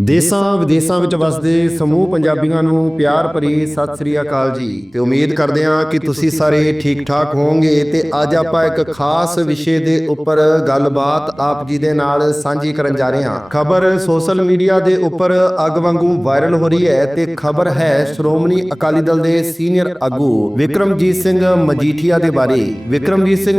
ਦੇਸਾਂ ਵਿਦੇਸਾਂ ਵਿੱਚ ਵਸਦੇ ਸਮੂਹ ਪੰਜਾਬੀਆਂ ਨੂੰ ਪਿਆਰ ਭਰੀ ਸਤਿ ਸ੍ਰੀ ਅਕਾਲ ਜੀ। ਤੇ ਉਮੀਦ ਕਰਦੇ ਹਾਂ ਕਿ ਤੁਸੀਂ ਸਾਰੇ ਠੀਕ ਠਾਕ ਹੋਵੋਗੇ। ਤੇ ਅੱਜ ਆਪਾਂ ਇੱਕ ਖਾਸ ਵਿਸ਼ੇ ਦੇ ਉੱਪਰ ਗੱਲਬਾਤ ਆਪ ਜੀ ਦੇ ਨਾਲ ਸਾਂਝੀ ਕਰਨ ਜਾ ਰਹੇ ਹਾਂ। ਖਬਰ ਸੋਸ਼ਲ ਮੀਡੀਆ ਦੇ ਉੱਪਰ ਅੱਗ ਵਾਂਗੂ ਵਾਇਰਲ ਹੋ ਰਹੀ ਹੈ ਤੇ ਖਬਰ ਹੈ ਸ਼੍ਰੋਮਣੀ ਅਕਾਲੀ ਦਲ ਦੇ ਸੀਨੀਅਰ ਆਗੂ ਵਿਕਰਮਜੀਤ ਸਿੰਘ ਮਜੀਠੀਆ ਦੇ ਬਾਰੇ। ਵਿਕਰਮਜੀਤ ਸਿੰਘ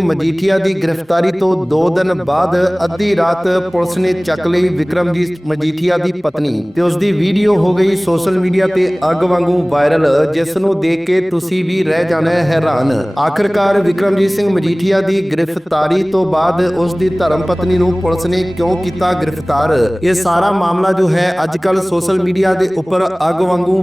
ਮਜੀਠੀਆ ਦੀ ਗ੍ਰਿਫਤਾਰੀ ਤੋਂ 2 ਦਿਨ ਬਾਅਦ ਅੱਧੀ ਰਾਤ ਪੁਲਿਸ ਨੇ ਚੱਕ ਲਈ ਵਿਕਰਮਜੀਤ ਮਜੀਠੀਆ ਦੀ ਪਤਨੀ। ਤੇ ਉਸ ਦੀ ਵੀਡੀਓ ਹੋ ਗਈ ਸੋਸ਼ਲ ਮੀਡੀਆ ਤੇ ਅੱਗ ਵਾਂਗੂ ਵਾਇਰਲ ਜਿਸ ਨੂੰ ਦੇਖ ਕੇ ਤੁਸੀਂ ਵੀ ਰਹਿ ਜਾਣਾ ਹੈਰਾਨ। ਆਖਰਕਾਰ ਵਿਕਰਮਜੀਤ ਸਿੰਘ ਮਜੀਠੀਆ ਦੀ ਗ੍ਰਿਫਤਾਰੀ ਤੋਂ ਬਾਅਦ ਉਸ ਦੀ ਧਰਮ ਪਤਨੀ ਨੂੰ ਪੁਲਿਸ ਨੇ ਕਿਉਂ ਕੀਤਾ ਗ੍ਰਿਫਤਾਰ? ਇਹ ਸਾਰਾ ਮਾਮਲਾ ਜੋ ਹੈ ਅੱਜ ਕੱਲ ਸੋਸ਼ਲ ਮੀਡੀਆ ਦੇ ਉੱਪਰ ਅੱਗ ਵਾਂਗੂ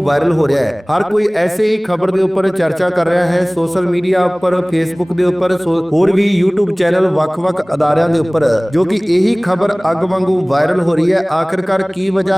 ਵਾਇਰਲ ਹੋ ਰਿਹਾ ਹੈ। ਹਰ ਕੋਈ ਐਸੇ ਹੀ ਖਬਰ ਦੇ ਉੱਪਰ ਚਰਚਾ ਕਰ ਰਿਹਾ ਹੈ, ਸੋਸ਼ਲ ਮੀਡੀਆ ਉੱਪਰ, ਫੇਸਬੁੱਕ ਦੇ ਉੱਪਰ ਹੋਰ ਵੀ YouTube ਚੈਨਲ ਵੱਖ-ਵੱਖ ਅਦਾਰਿਆਂ ਦੇ ਉੱਪਰ, ਜੋ ਕਿ ਇਹੀ ਖਬਰ ਅੱਗ ਵਾਂਗੂ ਵਾਇਰਲ ਹੋ ਰਹੀ ਹੈ। ਆਖਰਕਾਰ ਕੀ ਵਜ੍ਹਾ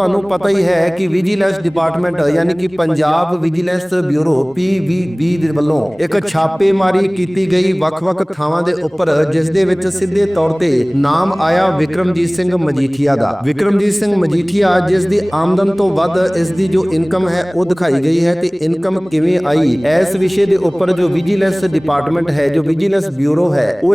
ਤੁਹਾਨੂੰ ਪਤਾ ਹੀ ਹੈ ਕਿ ਵਿਜੀਲੈਂਸ ਡਿਪਾਰਟਮੈਂਟ ਯਾਨੀ ਕਿ ਪੰਜਾਬ ਵਿਜੀਲੈਂਸ ਬਿਊਰੋ ਪੀਵੀਬੀ ਦੇ ਵੱਲੋਂ ਇੱਕ ਛਾਪੇਮਾਰੀ ਕੀਤੀ ਗਈ ਵੱਖ-ਵੱਖ ਥਾਵਾਂ ਦੇ ਉੱਪਰ ਜਿਸ ਦੇ ਵਿੱਚ ਸਿੱਧੇ ਤੌਰ ਤੇ ਨਾਮ ਆਇਆ ਵਿਕਰਮਜੀਤ ਸਿੰਘ ਮਜੀਠੀਆ ਦਾ। ਵਿਕਰਮਜੀਤ ਸਿੰਘ ਮਜੀਠੀਆ ਜਿਸ ਦੀ ਆਮਦਨ ਤੋਂ ਵੱਧ ਇਸ ਦੀ ਜੋ ਇਨਕਮ ਹੈ ਉਹ ਦਿਖਾਈ ਗਈ ਹੈ ਤੇ ਇਨਕਮ ਕਿਵੇਂ ਆਈ? ਇਸ ਵਿਸ਼ੇ ਦੇ ਉੱਪਰ ਜੋ ਵਿਜੀਲੈਂਸ ਡਿਪਾਰਟਮੈਂਟ ਹੈ ਜੋ ਵਿਜੀਲੈਂਸ ਬਿਊਰੋ ਹੈ ਉਹ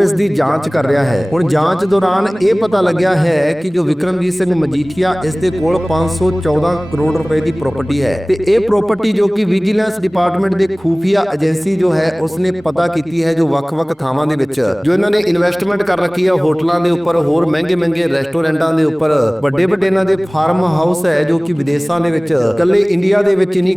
ਇਸ ਦੀ ਜਾਂਚ ਕਰ ਰਿਹਾ ਹੈ ਹੁਣ ਜਾਂਚ ਦੌਰਾਨ ਇਹ ਪਤਾ ਲੱਗਿਆ ਹੈ ਕਿ ਜੋ ਵਿਕਰਮਜੀਤ ਸਿੰਘ ਮਜੀਠੀਆ ਇਸ ਦੇ ਕੋਲ 514 ਕਰੋੜ ਰੁਪਏ ਦੀ ਪ੍ਰਾਪਰਟੀ ਹੈ। ਤੇ ਇਹ ਪ੍ਰਾਪਰਟੀ ਜੋ ਕਿ ਵਿਜੀਲੈਂਸ ਡਿਪਾਰਟਮੈਂਟ ਦੇ ਖੂਫੀਆ ਏਜੰਸੀ ਜੋ ਹੈ, ਉਸਨੇ ਪਤਾ ਕੀਤੀ ਹੈ ਜੋ ਵੱਖ-ਵੱਖ ਥਾਵਾਂ ਦੇ ਵਿੱਚ, ਜੋ ਇਹਨਾਂ ਨੇ ਇਨਵੈਸਟਮੈਂਟ ਕਰ ਰੱਖੀ ਹੈ ਹੋਟਲਾਂ ਦੇ ਉੱਪਰ, ਹੋਰ ਮਹਿੰਗੇ-ਮਹਿੰਗੇ ਰੈਸਟੋਰੈਂਟਾਂ ਦੇ ਉੱਪਰ, ਵੱਡੇ-ਵੱਡੇ ਇਹਨਾਂ ਦੇ ਫਾਰਮ ਹਾਊਸ ਹੈ ਜੋ ਕਿ ਵਿਦੇਸ਼ਾਂ ਦੇ ਵਿੱਚ, ਇਕੱਲੇ ਇੰਡੀਆ ਦੇ ਵਿੱਚ ਹੀ ਨਹੀਂ,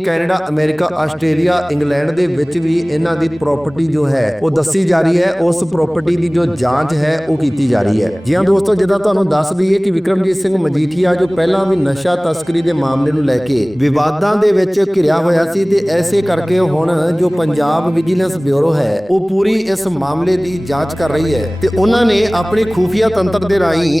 ਕੈਨੇਡਾ, ਅਮਰੀਕਾ, ਆਸਟ੍ਰੇਲੀਆ, ਇੰਗਲੈਂਡ ਦੇ ਵਿੱਚ ਵੀ ਇਹਨਾਂ ਦੀ ਪ੍ਰਾਪਰਟੀ ਜੋ ਹੈ, ਉਹ ਦੱਸੀ ਜਾ ਰਹੀ ਹੈ, ਉਸ ਪ੍ਰਾਪਰਟੀ ਦੀ ਜੋ ਜਾਂਚ ਹੈ, ਉਹ ਕੀਤੀ ਜਾ ਰਹੀ ਹੈ। ਜੀ ਹਾਂ ਦੋਸਤੋ, ਜਿੱਦਾਂ ਤੁਹਾਨੂੰ ਦੱਸ ਦਈਏ ਕਿ ਵਿਕਰਮਜੀਤ ਸਿੰਘ ਮਜੀਠੀਆ ਜੋ ਪਹਿਲਾਂ ਵੀ ਨਸ਼ਾ ਤਸਕਰੀ ਦੇ ਮਾਮਲੇ ਨੂੰ ਲੈ ਕੇ ਵਿਵਾਦਾਂ ਦੇ ਵਿੱਚ ਘਿਰਿਆ ਹੋਇਆ ਸੀ ਤੇ ਐਸੇ ਕਰਕੇ ਹੁਣ ਜੋ ਪੰਜਾਬ ਵਿਜੀਲੈਂਸ ਬਿਊਰੋ ਹੈ, ਉਹ ਪੂਰੀ ਇਸ ਮਾਮਲੇ ਦੀ ਜਾਂਚ ਕਰ ਰਹੀ ਹੈ ਤੇ ਉਹਨਾਂ ਨੇ ਆਪਣੀ ਖੂਫੀਆ ਤੰਤਰ ਦੇ ਰਾਹੀਂ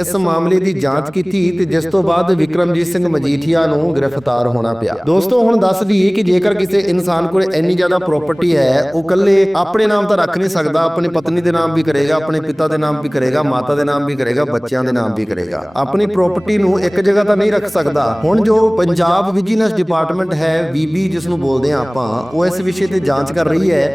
ਇਸ ਮਾਮਲੇ ਦੀ ਜਾਂਚ ਕੀਤੀ ਤੇ ਜਿਸ ਤੋਂ ਬਾਅਦ ਵਿਕਰਮਜੀਤ ਸਿੰਘ ਮਜੀਠੀਆ ਨੂੰ ਗ੍ਰਿਫਤਾਰ ਹੋਣਾ ਪਿਆ। ਦੋਸਤੋ, ਹੁਣ ਦੱਸ ਦਈਏ ਕਿ ਜੇਕਰ ਕਿਸੇ ਇਨਸਾਨ ਕੋਲ ਇੰਨੀ ਜ਼ਿਆਦਾ ਪ੍ਰਾਪਰਟੀ ਹੈ, ਉਹ ਇਕੱਲੇ ਆਪਣੇ ਨਾਮ ਤਾਂ ਰੱਖ ਨਹੀਂ ਸਕਦਾ, ਆਪਣੀ ਪਤਨੀ ਦੇ ਨਾਮ ਵੀ ਕਰੇਗਾ, ਆਪਣੇ ਪਿਤਾ ਦੇ ਨਾਮ ਵੀ ਕਰੇਗਾ, ਮਾਤਾ ਦੇ ਨਾਮ ਵੀ ਕਰੇਗਾ, ਬੱਚਿਆਂ ਦੇ ਨਾਮ ਵੀ ਕਰੇਗਾ। ਆਪਣੀ ਪ੍ਰਾਪਰਟੀ ਨੂੰ ਇੱਕ ਜਗ੍ਹਾ ਤਾਂ ਨਹੀਂ ਰੱਖ ਸਕਦਾ ਹੁਣ ਜੋ ਪੰਜਾਬ ਵਿਜੀਲੈਂਸ ਡਿਪਾਰਟਮੈਂਟ ਹੈ ਵੀਬੀ ਜਿਸ ਨੂੰ ਬੋਲਦੇ ਆ ਆਪਾਂ ਉਹ ਇਸ ਵਿਸ਼ੇ ਤੇ ਜਾਂਚ ਕਰ ਰਹੀ ਹੈ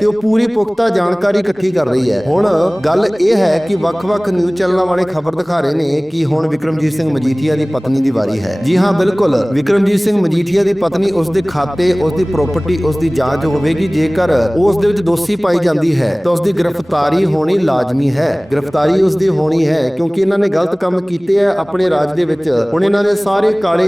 ਤੇ ਉਹ ਪੂਰੀ ਪੁਖਤਾ ਜਾਣਕਾਰੀ ਇਕੱਠੀ ਕਰ ਰਹੀ ਹੈ। ਹੁਣ ਗੱਲ ਇਹ ਹੈ ਕਿ ਵੱਖ-ਵੱਖ ਨਿਊਜ਼ ਚੈਨਲਾਂ ਵਾਲੇ ਖਬਰ ਦਿਖਾ ਰਹੇ ਨੇ ਕਿ ਹੁਣ ਵਿਕਰਮਜੀਤ ਸਿੰਘ ਮਜੀਠੀਆ ਦੀ ਪਤਨੀ ਦੀ ਵਾਰੀ ਹੈ। ਜੀ ਹਾਂ ਬਿਲਕੁਲ। ਵਿਕਰਮਜੀਤ ਸਿੰਘ ਮਜੀਠੀਆ ਦੀ ਪਤਨੀ ਉਸ ਦੇ ਖਾਤੇ ਉਸ ਦੀ ਪ੍ਰਾਪਰਟੀ ਉਸ ਦੀ ਜਾਂਚ ਹੋਵੇਗੀ। ਜੇਕਰ ਉਸ ਦੇ ਵਿੱਚ ਦੋਸ਼ੀ ਪਾਈ ਜਾਂਦੀ ਹੈ ਤਾਂ ਉਸ ਦੀ ਗ੍ਰਿਫਤਾਰੀ ਹੋਣੀ ਲਾਜ਼ਮੀ ਹੈ। ਗ੍ਰਿਫਤਾਰੀ ਉਸ ਦੀ ਹੋਣੀ ਹੈ ਕਿਉਂਕਿ ਇਹਨਾਂ ਨੇ ਗਲਤ ਕੰਮ ਕੀਤੇ ਆ ਆਪਣੇ ਰਾਜ ਦੇ ਵਿੱਚ ਹੁਣ ਇਹਨਾਂ ਦੇ ਸਾਰੇ ਕਾਲੇ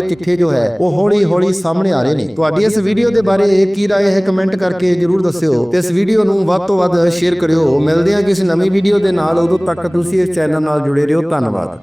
ਚਿੱਠੇ ਜੋ ਹੈ, ਉਹ ਹੌਲੀ ਹੌਲੀ ਸਾਹਮਣੇ ਆ ਰਹੇ ਨੇ। ਤੁਹਾਡੀ ਇਸ ਵੀਡੀਓ ਦੇ ਬਾਰੇ ਇਹ ਕੀ ਰਾਏ ਹੈ ਕਮੈਂਟ ਕਰਕੇ ਜਰੂਰ ਦੱਸਿਓ ਤੇ ਇਸ ਵੀਡੀਓ ਨੂੰ ਵੱਧ ਤੋਂ ਵੱਧ ਸ਼ੇਅਰ ਕਰਿਓ। ਮਿਲਦੇ ਹਾਂ ਕਿਸੇ ਨਵੀਂ ਵੀਡੀਓ ਦੇ ਨਾਲ, ਉਦੋਂ ਤੱਕ ਤੁਸੀਂ ਇਸ ਚੈਨਲ ਨਾਲ ਜੁੜੇ ਰਹੋ। ਧੰਨਵਾਦ।